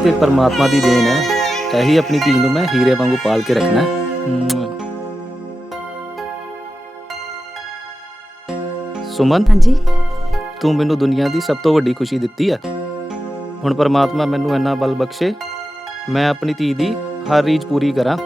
ਇਹੀ ਤੇ ਪਰਮਾਤਮਾ ਦੀ ਦੇਣ ਹੈ। ਇਹੀ ਆਪਣੀ ਧੀ ਨੂੰ ਮੈਂ ਹੀਰੇ ਵਾਂਗੂ ਪਾਲ ਕੇ ਰੱਖਣਾ। ਸੁਮਨ ਹਾਂਜੀ। ਤੂੰ ਮੈਨੂੰ ਦੁਨੀਆ ਦੀ ਸਭ ਤੋਂ ਵੱਡੀ ਖੁਸ਼ੀ ਦਿੱਤੀ ਹੈ ਹੁਣ ਪਰਮਾਤਮਾ ਮੈਨੂੰ ਇੰਨਾ ਬਲ ਬਖਸ਼ੇ ਮੈਂ ਆਪਣੀ ਧੀ ਦੀ ਹਰ ਰੀਝ ਪੂਰੀ ਕਰਾਂ।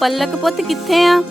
ਪੱਲਕ ਪੁੱਤ ਕਿੱਥੇ ਆ?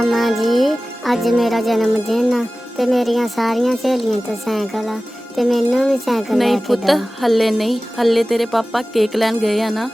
ਅਮਾ ਜੀ ਅੱਜ ਮੇਰਾ ਜਨਮ ਦਿਨ ਆ ਤੇ ਮੇਰੀਆਂ ਸਾਰੀਆਂ ਸਹੇਲੀਆਂ ਤੇ ਸਾਈਕਲ ਆ। ਤੇ ਮੈਨੂੰ ਵੀ ਸਾਈਕਲ ਲੈ ਨਹੀਂ ਕੇ ਪੁੱਤ ਦਿਓ। ਹੱਲੇ ਨਹੀਂ ਹੱਲੇ ਤੇਰੇ ਪਾਪਾ ਕੇਕ ਲੈਣ ਗਏ ਆ ਨਾ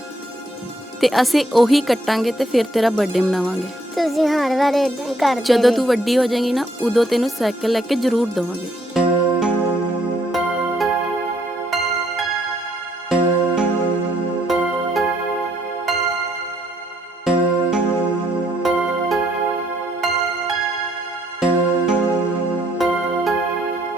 ਤੇ ਅਸੀਂ ਉਹੀ ਕੱਟਾਂਗੇ ਤੇ ਫਿਰ ਤੇਰਾ ਬਰਥਡੇ ਮਨਾਵਾਂਗੇ ਤੁਸੀਂ ਹਰ ਵਾਰ ਇਦਾਂ ਹੀ ਕਰਦੇ ਜਦੋਂ ਜੇ। ਤੂੰ ਵੱਡੀ ਹੋ ਜਾਏਂਗੀ ਨਾ ਉਦੋਂ ਤੈਨੂੰ ਸਾਈਕਲ ਲੈ ਕੇ ਜ਼ਰੂਰ ਦਵਾਂਗੇ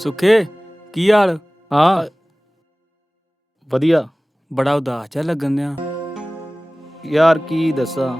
ਸੁੱਖੇ? ਕੀ ਹਾਲ? ਹਾਂ। ਵਧੀਆ। ਬੜਾ ਉਦਾਸ ਜਿਹਾ ਲੱਗਣ ਦਿਆ। ਯਾਰ ਕੀ ਦੱਸਾਂ?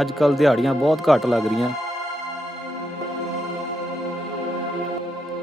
ਅੱਜ ਕੱਲ ਦਿਹਾੜੀਆਂ ਬਹੁਤ ਘੱਟ ਲੱਗ ਰਹੀਆਂ।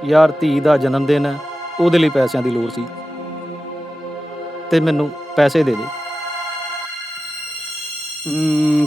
ਯਾਰ ਧੀ ਦਾ ਜਨਮ ਦਿਨ ਹੈ ਉਹਦੇ ਲਈ ਪੈਸਿਆਂ ਦੀ ਲੋੜ ਸੀ। ਤੇ ਮੈਨੂੰ ਪੈਸੇ ਦੇ ਦੇ।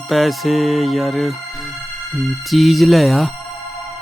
ਪੈਸੇ ਯਾਰ ਚੀਜ਼ ਲੈ ਆ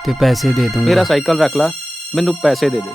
ਤੇ ਪੈਸੇ ਦੇ ਦੂੰਗਾ ਮੇਰਾ ਸਾਈਕਲ ਰੱਖ ਲੈ। ਮੈਨੂੰ ਪੈਸੇ ਦੇ ਦੇ।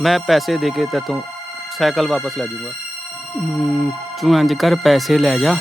ਮੈਂ ਪੈਸੇ ਦੇ ਕੇ ਤੇਥੋਂ ਸਾਈਕਲ ਵਾਪਸ ਲੈ ਜਾਊਂਗਾ। ਹਮ, ਤੂੰ ਇੰਜ ਕਰ ਪੈਸੇ ਲੈ ਜਾ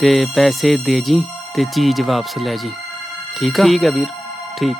ਤੇ ਪੈਸੇ ਦੇ ਜੀ ਤੇ ਚੀਜ਼ ਵਾਪਸ ਲੈ ਜੀ। ਠੀਕ ਆ? ਠੀਕ ਹੈ ਵੀਰ ਠੀਕ।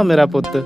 ਆ ਮੇਰਾ ਪੁੱਤ।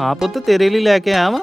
ਹਾਂ ਪੁੱਤ ਤੇਰੇ ਲਈ ਲੈ ਕੇ ਆਇਆ ਵਾਂ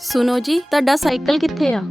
ਸੁਨੋ ਜੀ ਤੁਹਾਡਾ ਸਾਈਕਲ ਕਿੱਥੇ ਆ?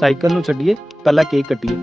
ਸਾਈਕਲ ਨੂੰ ਛੱਡੀਏ ਪਹਿਲਾਂ ਕੇਕ ਕੱਟੀਏ।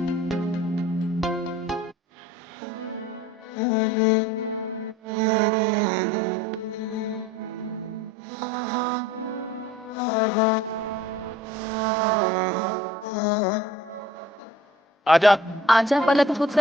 ਆਜਾ ਆਜਾ ਪਲਕ ਪੁੱਤ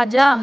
ਆਜਾ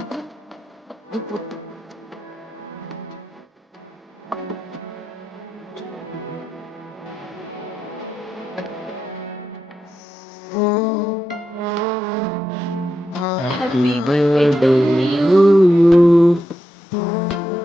Happy birthday to you.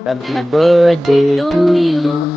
Happy birthday to you.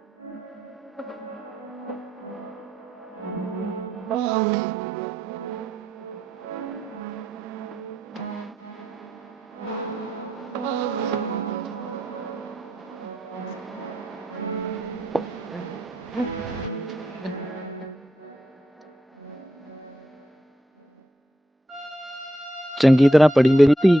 ਚੰਗੀ ਤਰ੍ਹਾਂ ਪੜੀ ਮੇਰੀ ਧੀ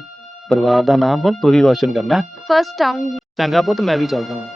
ਪਰਿਵਾਰ ਦਾ ਨਾਮ ਹੁਣ ਤੂੰ ਹੀ ਰੋਸ਼ਨ ਕਰਨਾ। ਫਸਟ ਆਉਂਗੀ ਚੰਗਾ ਪੁੱਤ ਮੈਂ ਵੀ ਚੱਲਦਾ ਹਾਂ।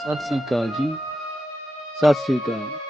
ਸਤਿ ਸ੍ਰੀ ਅਕਾਲ ਜੀ। ਸਤਿ ਸ੍ਰੀ ਅਕਾਲ।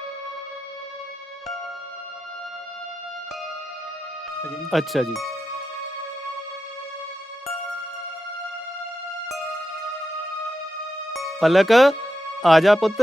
ਅੱਛਾ ਜੀ ਪਲਕ ਆ ਜਾ ਪੁੱਤ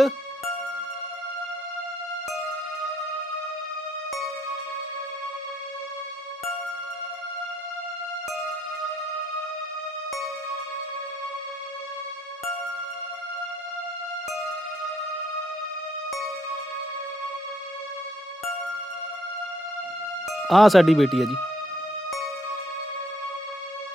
ਆ ਸਾਡੀ ਬੇਟੀ ਹੈ ਜੀ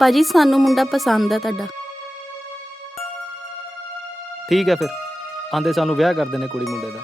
ਭਾਜੀ, ਸਾਨੂੰ ਮੁੰਡਾ ਪਸੰਦ ਆ ਤੁਹਾਡਾ। ਠੀਕ ਹੈ ਫਿਰ। ਆਂਦੇ ਸਾਨੂੰ ਵਿਆਹ ਕਰਦੇ ਨੇ ਕੁੜੀ ਮੁੰਡੇ ਦਾ।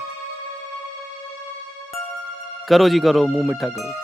ਕਰੋ ਜੀ ਕਰੋ, ਮੂੰਹ ਮਿੱਠਾ ਕਰੋ।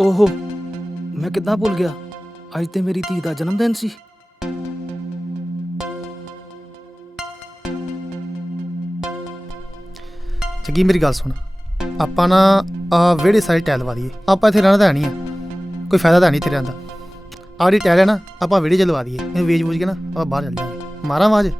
ਓਹੋ ਮੈਂ ਕਿੱਦਾਂ ਭੁੱਲ ਗਿਆ? ਅੱਜ ਤੇ ਮੇਰੀ ਧੀ ਦਾ ਜਨਮ ਦਿਨ ਸੀ। ਚੰਗੀ ਮੇਰੀ ਗੱਲ ਸੁਣ। ਆਪਾਂ ਨਾ ਆ ਵਿਹੜੇ ਸਾਰੇ ਟੈਲ ਲਵਾ ਦਈਏ। ਆਪਾਂ ਇੱਥੇ ਰਹਿਣਾ ਤਾਂ ਹੈ ਨਹੀਂ ਆ। ਕੋਈ ਫਾਇਦਾ ਤਾਂ ਨਹੀਂ ਇੱਥੇ ਰਹਿਣ ਦਾ। ਆੜੀ ਟੈਲ ਹੈ ਨਾ ਆਪਾਂ ਵਿਹੜੇ 'ਚ ਲਵਾ ਦਈਏ। ਇਹ ਵੇਚ ਵੂਚ ਕੇ ਨਾ ਆਪਾਂ ਬਾਹਰ ਚੱਲ ਜਾਵਾਂਗੇ। ਮਾਰਾਂ ਆਵਾਜ਼?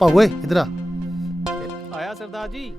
ਭਾਊ ਓਏ ਇਧਰ ਆ। ਆਇਆ ਸਰਦਾਰ ਜੀ।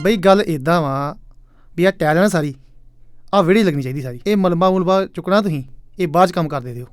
ਬਈ ਗੱਲ ਇਦਾਂ ਵਾ ਵੀ ਆ ਟੈਲ ਹੈ ਨਾ ਸਾਰੀ ਆ ਵਿਹੜੇ 'ਚ ਲੱਗਣੀ ਚਾਹੀਦੀ ਸਾਰੀ। ਇਹ ਮਲਬਾ ਮੁਲਬਾ ਚੁੱਕਣਾ ਤੁਸੀਂ ਇਹ ਬਾਅਦ 'ਚ ਕੰਮ ਕਰ ਦੇ ਦਿਓ।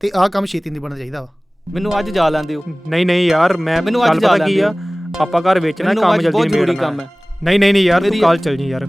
ਤੇ ਆਹ ਕੰਮ ਛੇਤੀ ਨਹੀਂ ਬਣਨਾ ਚਾਹੀਦਾ ਵਾ। ਮੈਨੂੰ ਅੱਜ ਜਾ ਲੈਂਦੇ ਹੋ ਨਹੀਂ ਨਹੀਂ ਯਾਰ ਮੈਂ ਮੈਨੂੰ ਅੱਜ ਪਤਾ ਕੀ ਆ? ਆਪਾਂ ਘਰ ਵੇਚਣਾ ਕੰਮ ਜਲਦੀ ਬਹੁਤ ਜ਼ਰੂਰੀ ਨਿਬੇੜਨਾ ਕੰਮ ਹੈ। ਨਹੀਂ ਨਹੀਂ ਨਹੀਂ ਯਾਰ ਤੂੰ ਮੇਰੀ- ਕੱਲ ਚੱਲ ਜੀ ਯਾਰ।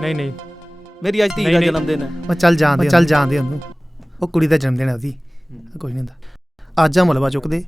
ਨਹੀਂ ਨਹੀਂ। ਮੇਰੀ ਅੱਜ ਧੀ ਨਹੀਂ, ਦਾ ਨਹੀਂ। ਜਨਮ ਦਿਨ ਹੈ। ਮੈਂ ਚੱਲ ਜਾਣ ਦੇ ਚੱਲ ਜਾਣ ਦੇ ਉਹਨੂੰ ਉਹ ਕੁੜੀ ਦਾ ਜਨਮ ਦਿਨ ਹੈ ਉਹਦੀ। ਕੋਈ ਨਹੀਂ ਹੁੰਦਾ। ਅੱਜ ਆ ਮਲਬਾ ਚੁੱਕਦੇ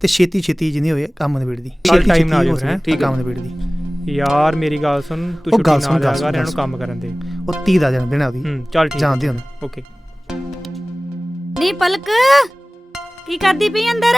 ਤੇ ਛੇਤੀ ਛੇਤੀ ਜਿੰਨੀ ਹੋਏ ਕੰਮ ਨਿਬੇੜ ਦੀ। ਚੱਲ time ਨਾਲ ਆ ਹੋ ਹੈਂ? ਠੀਕ। ਕੰਮ ਨਿਬੇੜ ਦੀ। ਯਾਰ ਮੇਰੀ ਗੱਲ ਸੁਣ ਤੂੰ ਛੁੱਟੀ ਨਾ ਲਿਆ ਕਰ ਇਹਨੂੰ। ਕੰਮ ਕਰਨ ਦੇ। ਉਹ ਧੀ ਦਾ ਜਨਮ ਦਿਨ ਉਹਦੀ। ਹੂੰ ਚੱਲ ਠੀਕ ਜਾਣਦੇ ਉਹਨੂੰ ਓਕੇ। ਨੀ ਪਲਕ ਕੀ ਕਰਦੀ ਪਈ ਅੰਦਰ?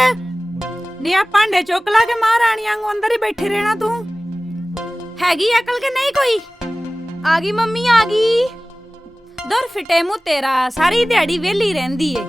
ਨੀ ਆ ਭਾਂਡੇ ਚੁੱਕ ਲਾ ਕੇ ਮਹਾਰਾਣੀਆਂ ਵਾਂਗੂ ਅੰਦਰ ਹੀ ਬੈਠੇ ਰਹਿਣਾ ਤੂੰ। ਹੈਗੀ ਅਕਲ ਕਿ ਨਹੀਂ ਕੋਈ? ਆ ਗਈ ਮੰਮੀ ਆ ਗਈ। ਦਰ ਫਿਟੇ ਮੂੰਹ ਤੇਰਾ ਸਾਰੀ ਦਿਹਾੜੀ ਵਿਹਲੀ ਰਹਿੰਦੀ ਏ।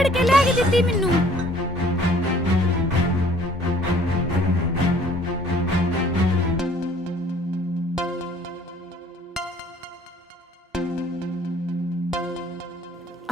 ਸੜ ਕੇ ਲਿਆ ਕੇ ਦਿੱਤੀ ਮੈਨੂੰ।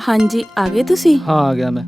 ਹਾਂਜੀ ਆ ਗਏ ਤੁਸੀਂ? ਹਾਂ ਆ ਗਿਆ ਮੈਂ।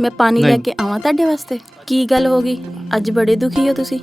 ਮੈਂ ਪਾਣੀ ਲੈ। ਕੇ ਆਵਾਂ ਤੁਹਾਡੇ ਵਾਸਤੇ। ਕੀ ਗੱਲ ਹੋ ਗਈ? ਅੱਜ ਬੜੇ ਦੁਖੀ ਹੋ ਤੁਸੀਂ।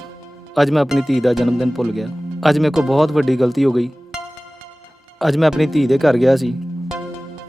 ਅੱਜ ਮੈਂ ਆਪਣੀ ਧੀ ਦਾ ਜਨਮ ਦਿਨ ਭੁੱਲ ਗਿਆ। ਅੱਜ ਮੇਰੇ ਕੋਲ ਬਹੁਤ ਵੱਡੀ ਗਲਤੀ ਹੋ ਗਈ। ਅੱਜ ਮੈਂ ਆਪਣੀ ਧੀ ਦੇ ਘਰ ਗਿਆ ਸੀ।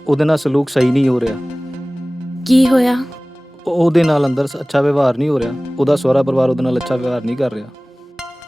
ਉਹਦੇ ਨਾਲ ਸਲੂਕ ਸਹੀ ਨਹੀਂ ਹੋ ਰਿਹਾ। ਕੀ ਹੋਇਆ? ਉਹ- ਉਹਦੇ ਨਾਲ ਅੰਦਰ ਅੱਛਾ ਵਿਵਹਾਰ ਨਹੀਂ ਹੋ ਰਿਹਾ। ਉਹਦਾ ਸਹੁਰਾ ਪਰਿਵਾਰ ਉਹਦੇ ਨਾਲ ਅੱਛਾ ਵਿਵਹਾਰ ਨਹੀਂ ਕਰ ਰਿਹਾ।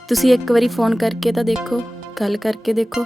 ਤੁਸੀਂ ਇੱਕ ਵਾਰੀ ਫੋਨ ਕਰਕੇ ਤਾਂ ਦੇਖੋ ਗੱਲ ਕਰਕੇ ਦੇਖੋ।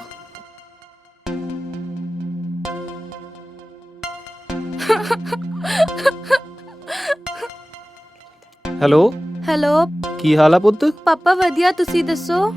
ਹੈਲੋ? ਹੈਲੋ? ਕੀ ਹਾਲ ਆ ਪੁੱਤ? ਪਾਪਾ ਵਧੀਆ ਤੁਸੀਂ ਦੱਸੋ?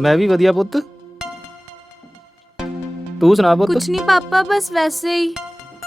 ਮੈਂ ਵੀ ਵਧੀਆ ਪੁੱਤ। ਤੂੰ ਸੁਣਾ ਪੁੱਤ। ਕੁਝ ਨਹੀਂ ਪਾਪਾ ਬਸ ਵੈਸੇ ਹੀ।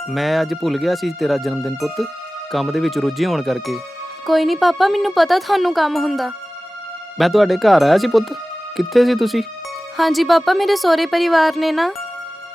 ਮੈਂ ਅੱਜ ਭੁੱਲ ਗਿਆ ਸੀ ਤੇਰਾ ਜਨਮ ਦਿਨ ਪੁੱਤ। ਕੰਮ ਦੇ ਵਿੱਚ ਰੁੱਝੇ ਹੋਣ ਕਰਕੇ। ਕੋਈ ਨਹੀਂ ਪਾਪਾ ਮੈਨੂੰ ਪਤਾ ਤੁਹਾਨੂੰ ਕੰਮ ਹੁੰਦਾ। ਮੈਂ ਤੁਹਾਡੇ ਘਰ ਆਇਆ ਸੀ ਪੁੱਤ। ਕਿੱਥੇ ਸੀ ਤੁਸੀਂ? ਹਾਂਜੀ ਪਾਪਾ ਮੇਰੇ ਸਹੁਰੇ ਪਰਿਵਾਰ ਨੇ ਨਾ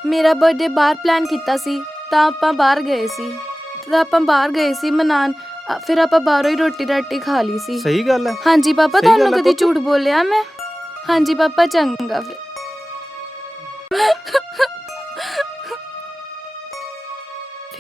ਮੇਰਾ ਬਰਥਡੇ ਬਾਹਰ ਪਲਾਨ ਕੀਤਾ ਸੀ ਤਾਂ ਆਪਾਂ ਬਾਹਰ ਗਏ ਸੀ। ਤਾਂ ਆਪਾਂ ਬਾਹਰ ਗਏ ਸੀ ਮਨਾਨ ਅ, ਫਿਰ ਆਪਾਂ ਬਾਹਰੋਂ ਹੀ ਰੋਟੀ ਰਾਟੀ ਖਾ ਲਈ ਸੀ। ਸਹੀ ਗੱਲ ਹੈ। ਹਾਂਜੀ ਪਾਪਾ ਸਹੀ ਗੱਲ ਤੁਹਾਨੂੰ ਕਦੀ ਪੁੱਤ। ਝੂਠ ਬੋਲਿਆ ਮੈਂ? ਹਾਂਜੀ ਪਾਪਾ ਚੰਗਾ ਫਿਰ।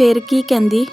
ਫੇਰ ਕੀ ਕਹਿੰਦੀ?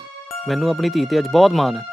ਮੈਨੂੰ ਆਪਣੀ ਧੀ ਤੇ ਅੱਜ ਬਹੁਤ ਮਾਣ ਹੈ।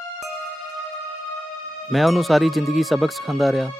ਮੈਂ ਉਹਨੂੰ ਸਾਰੀ ਜ਼ਿੰਦਗੀ ਸਬਕ ਸਿਖਾਉਂਦਾ ਰਿਹਾ,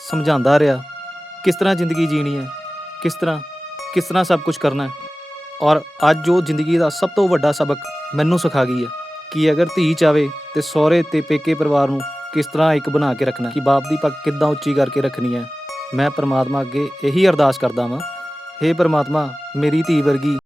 ਸਮਝਾਉਂਦਾ ਰਿਹਾ, ਕਿਸ ਤਰ੍ਹਾਂ ਜ਼ਿੰਦਗੀ ਜੀਣੀ ਹੈ, ਕਿਸ ਤਰ੍ਹਾਂ ਕਿਸ ਤਰ੍ਹਾਂ ਸਭ ਕੁਝ ਕਰਨਾ ਹੈ। ਔਰ ਅੱਜ ਉਹ ਜ਼ਿੰਦਗੀ ਦਾ ਸਭ ਤੋਂ ਵੱਡਾ ਸਬਕ ਮੈਨੂੰ ਸਿਖਾ ਗਈ ਹੈ ਕਿ ਅਗਰ ਧੀ ਚਾਵੇ ਤੇ ਸਹੁਰੇ ਤੇ ਪੇਕੇ ਪਰਿਵਾਰ ਨੂੰ ਕਿਸ ਤਰ੍ਹਾਂ ਇੱਕ ਬਣਾ ਕੇ ਰੱਖਣਾ ਕਿ ਬਾਪ ਦੀ ਪੱਗ ਕਿੱਦਾਂ ਉੱਚੀ ਕਰਕੇ ਰੱਖਣੀ ਹੈ। ਮੈਂ ਪ੍ਰਮਾਤਮਾ ਅੱਗੇ ਇਹੀ ਅਰਦਾਸ ਕਰਦਾ ਵਾਂ, ਹੇ ਪ੍ਰਮਾਤਮਾ, ਮੇਰੀ ਧੀ ਵਰਗੀ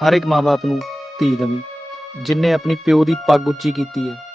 ਹਰ ਇੱਕ ਮਾਂ-ਬਾਪ ਨੂੰ ਧੀ ਦੇਵੀਂ। ਜਿਨਨੇ ਆਪਣੀ ਪਿਓ ਦੀ ਪੱਗ ਉੱਚੀ ਕੀਤੀ ਹੈ।